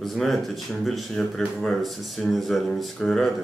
Ви знаєте, чим більше я перебуваю в сесійній залі міської ради,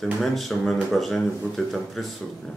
тим менше в мене бажання бути там присутнім.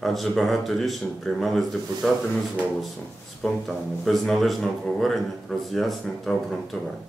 Адже багато рішень приймались депутатами з голосу, спонтанно, без належного обговорення, роз'яснень та обґрунтувань.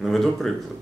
Наведу приклад.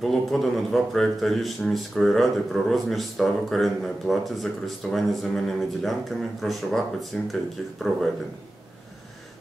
Було подано два проекти рішень міської ради про розмір ставок орендної плати за користування земельними ділянками, грошова оцінка яких проведена.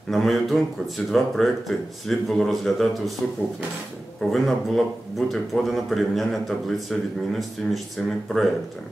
На мою думку, ці два проекти слід було розглядати у сукупності. Повинна була бути подана порівняння таблиця відмінності між цими проектами.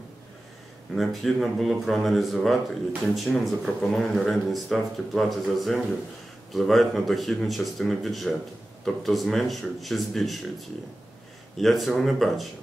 Необхідно було проаналізувати, яким чином запропоновані орендні ставки плати за землю впливають на дохідну частину бюджету, тобто зменшують чи збільшують її. Я цього не бачив.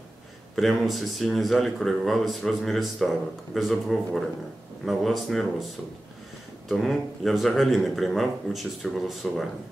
Прямо у сесійній залі коригувались розміри ставок без обговорення на власний розсуд. Тому я взагалі не приймав участь у голосуванні.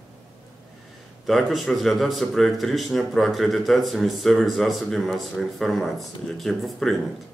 Також розглядався проєкт рішення про акредитацію місцевих засобів масової інформації, який був прийнятий.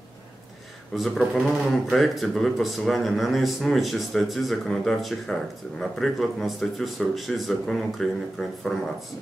У запропонованому проєкті були посилання на неіснуючі статті законодавчих актів, наприклад, на статтю 46 Закону України про інформацію,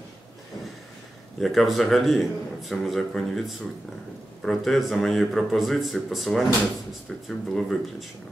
яка взагалі у цьому законі відсутня. Проте, за моєю пропозицією, посилання на цю статтю було виключено.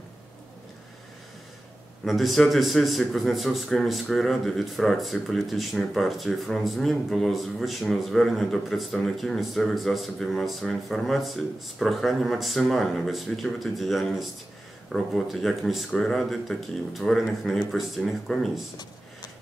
На 10-й сесії Кузнецовської міської ради від фракції політичної партії Фронт змін було озвучено звернення до представників місцевих засобів масової інформації з проханням максимально висвітлювати діяльність роботи як міської ради, так і утворених нею постійних комісій,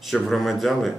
щоб громадяни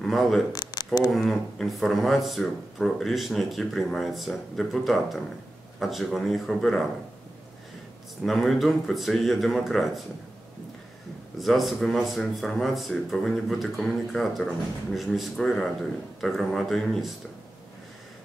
мали повну інформацію про рішення, які приймаються депутатами, адже вони їх обирали. На мою думку, це і є демократія. Засоби масової інформації повинні бути комунікаторами між міською радою та громадою міста.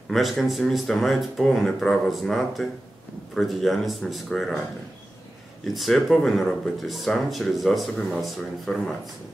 Мешканці міста мають повне право знати про діяльність міської ради. І це повинно робитись саме через засоби масової інформації.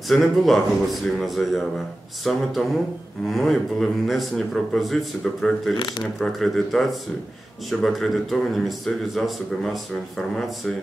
Це не була голослівна заява. Саме тому мною були внесені пропозиції до проєкту рішення про акредитацію, щоб акредитовані місцеві засоби масової інформації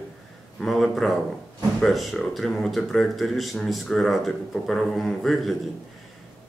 мали право перше отримувати проекти рішень міської ради у паперовому вигляді,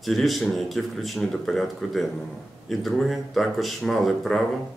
ті рішення, які включені до порядку денного. І друге, також мали право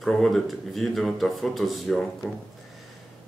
проводити відео та фотозйомку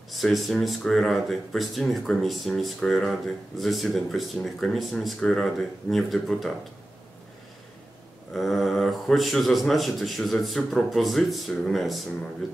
сесії міської ради, постійних комісій міської ради, засідань постійних комісій міської ради, днів депутату. Е, Хочу зазначити, що за цю пропозицію внесено від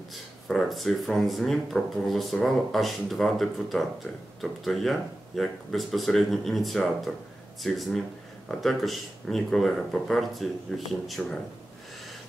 фракції Фронт змін проголосувало аж два депутати. Тобто я, як безпосередній ініціатор цих змін, а також мій колега по партії Юхім Чугай.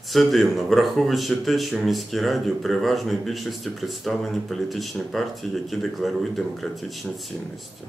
Це дивно, враховуючи те, що в міській раді у переважної більшості представлені політичні партії, які декларують демократичні цінності.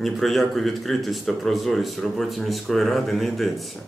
Ні про яку відкритість та прозорість у роботі міської ради не йдеться.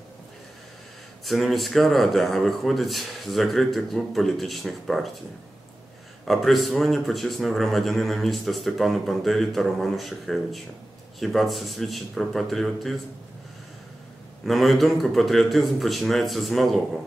Це не міська рада, а виходить закритий клуб політичних партій. А присвоєння почесного громадянина міста Степану Бандері та Роману Шехевичу. Хіба це свідчить про патріотизм? На мою думку, патріотизм починається з малого.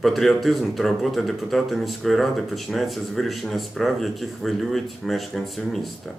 Патріотизм та робота депутата міської ради починається з вирішення справ, які хвилюють мешканців міста.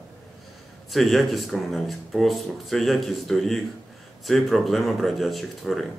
Це якість комунальних послуг, це якість доріг, це і проблема бродячих тварин.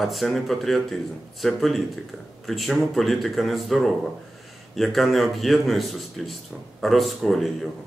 А це не патріотизм, це політика. Причому політика нездорова, яка не об'єднує суспільство, а розколює його.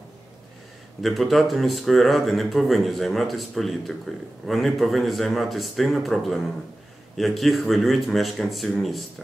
Депутати міської ради не повинні займатися політикою. Вони повинні займатися тими проблемами, які хвилюють мешканців міста.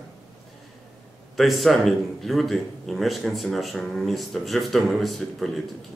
Та й самі люди і мешканці нашого міста вже втомились від політики.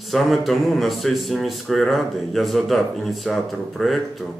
Саме тому на сесії міської ради я задав ініціатору проєкту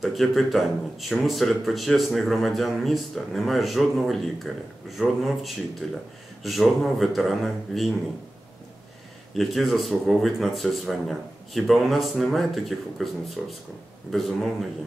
таке питання: чому серед почесних громадян міста немає жодного лікаря, жодного вчителя, жодного ветерана війни, які заслуговують на це звання? Хіба у нас немає таких у Кузнецовську? Безумовно, є.